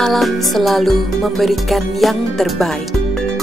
Alam selalu memberikan yang terbaik,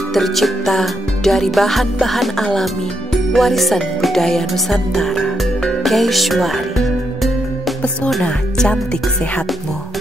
tercipta dari bahan-bahan alami warisan budaya Nusantara. Keishwari, pesona cantik sehatmu.